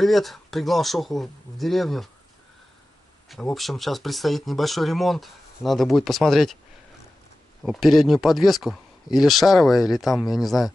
привет! Пригнал Шоху в деревню. В общем, сейчас предстоит небольшой ремонт. Надо будет посмотреть переднюю подвеску. Или шаровая, или там, я не знаю,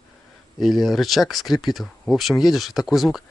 или рычаг скрипит. В общем, едешь, и такой звук,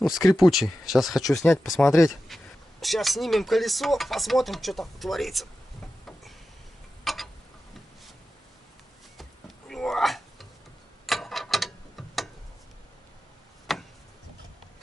ну, скрипучий. Сейчас хочу снять, посмотреть. Сейчас снимем колесо, посмотрим, что там творится.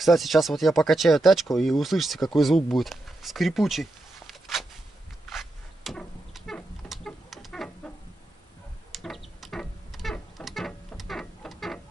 Кстати, сейчас вот я покачаю тачку и услышите, какой звук будет. Скрипучий.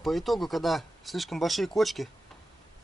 По итогу, когда слишком большие кочки,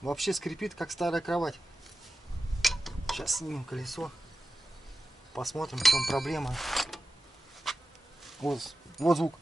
вообще скрипит, как старая кровать. Сейчас снимем колесо. Посмотрим, в чем проблема. Вот, вот звук.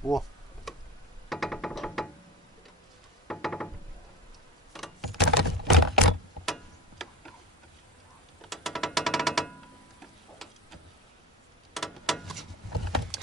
Во.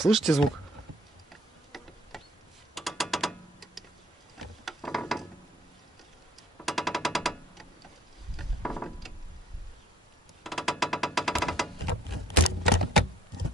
Слышите звук?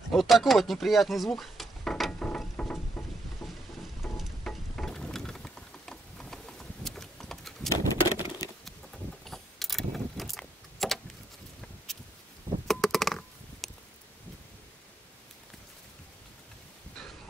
Вот такой вот неприятный звук.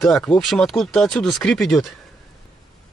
Так, в общем, откуда-то отсюда скрип идет.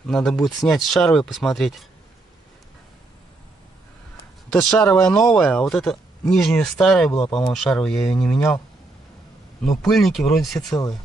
Надо будет снять шаровые, посмотреть. Это шаровая новая, а вот это нижняя старая была, по-моему, шаровая, я ее не менял. Но пыльники вроде все целые.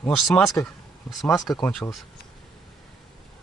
Может смазка? Смазка кончилась.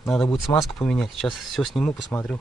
Надо будет смазку поменять. Сейчас все сниму, посмотрю.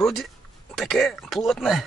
вроде плотная.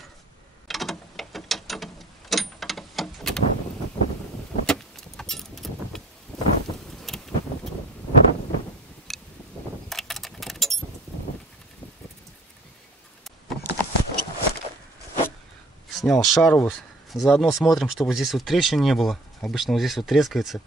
Снял шару. Заодно смотрим, чтобы здесь вот трещин не было. Обычно вот здесь вот трескается.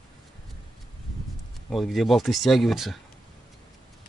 Вот где болты стягиваются.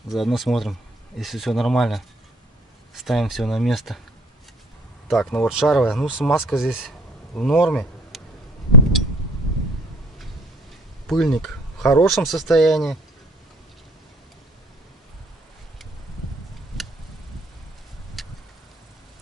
Заодно смотрим, если все нормально. Ставим все на место. Так, ну вот шаровая. Ну, смазка здесь в норме. Пыльник в хорошем состоянии.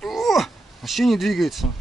О, вообще не двигается.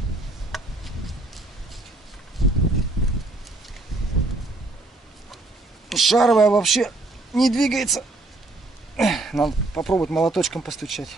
Шаровая вообще не двигается. Надо попробовать молоточком постучать.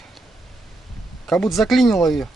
Как будто заклинило ее.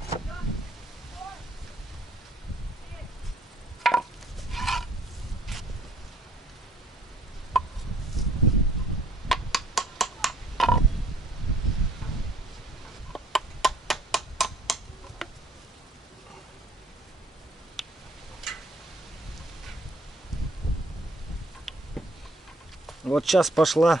Вот сейчас пошла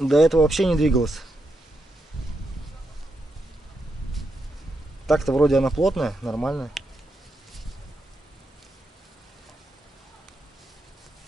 до этого вообще не двигалась. Так-то вроде она плотная, нормальная.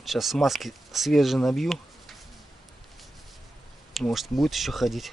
Сейчас смазки свежие набью. Может будет еще ходить.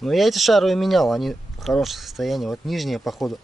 Но я эти шаровые менял, они в хорошем состоянии. Вот нижняя, походу,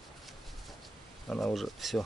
она уже все.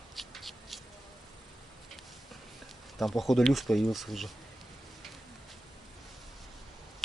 Там, походу, люфт появился уже.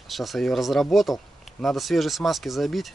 Сейчас я ее разработал. Надо свежей смазки забить.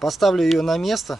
Поставлю ее на место.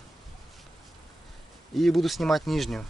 И буду снимать нижнюю.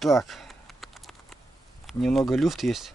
Так. Немного люфт есть.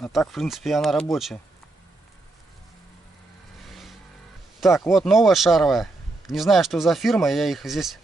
А так, в принципе, она рабочая. Так, вот новая шаровая. Не знаю, что за фирма, я их здесь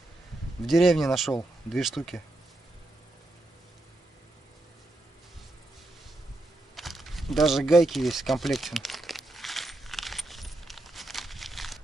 в деревне нашел. Две штуки. Даже гайки есть в комплекте.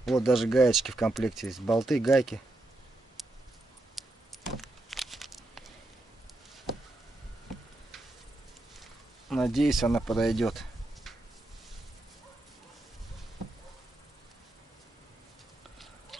Вот даже гаечки в комплекте есть. Болты, гайки. Надеюсь, она подойдет.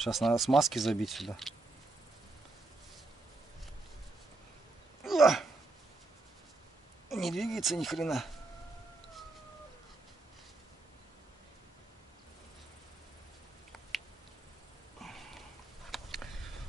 Сейчас надо смазки забить сюда. Не двигается ни хрена.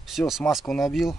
Все, смазку набил.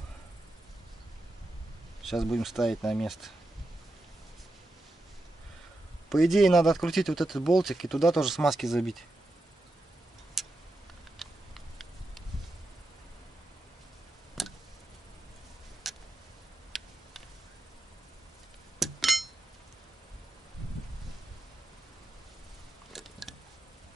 Сейчас будем ставить на место. По идее, надо открутить вот этот болтик и туда тоже смазки забить.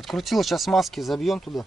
Открутил, сейчас маски забьем туда.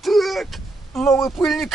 Так, новый пыльник.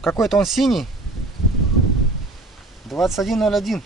Какой-то он синий. 2101.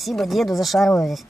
Спасибо деду за шаровые здесь.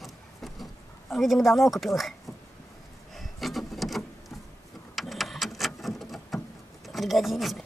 Видимо, давно купил их. Пригодились.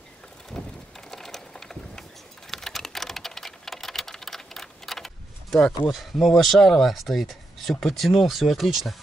Так, вот новая шаровая стоит. Все подтянул, все отлично.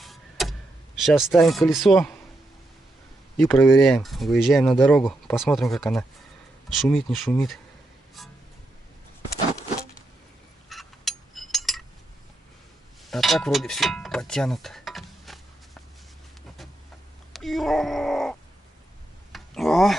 Сейчас ставим колесо и проверяем. Выезжаем на дорогу, посмотрим, как она шумит, не шумит. Так вроде все подтянуто. О!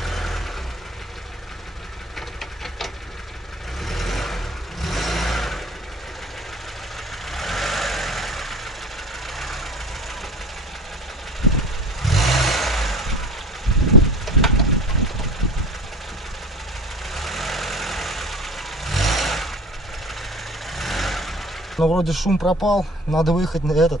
Но вроде шум пропал. Надо выехать на этот,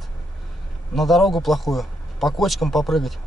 на дорогу плохую. По кочкам попрыгать.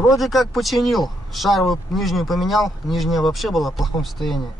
Вроде как починил. Шаровую нижнюю поменял. Нижняя вообще была в плохом состоянии.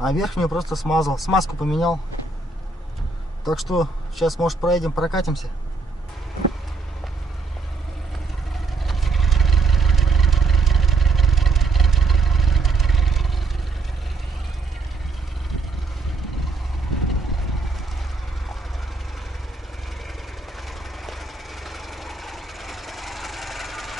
А верхнюю просто смазал. Смазку поменял. Так что сейчас, может, проедем, прокатимся.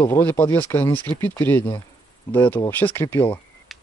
Что, вроде подвеска не скрипит передняя. До этого вообще скрипела.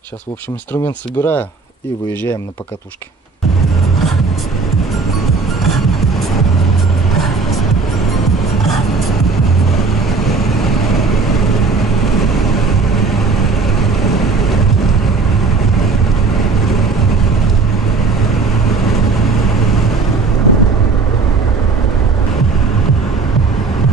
Сейчас, в общем, инструмент собираю и выезжаем на покатушке.